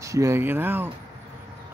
Check it out.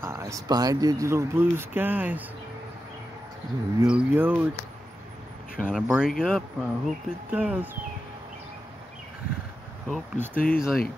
I spy digital blue skies. Yo, yo, yo. It's trying to break up. I hope it does. Hope it stays like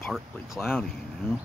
partly cloudy, you know.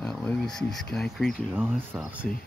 That way we see sky creatures, all that stuff, see?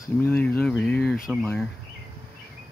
Simulators over here somewhere.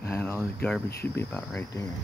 And all this garbage should be about right there.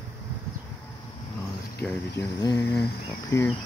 Garbage over there, up here.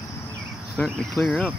Starting to clear up.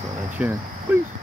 So that share. Peace.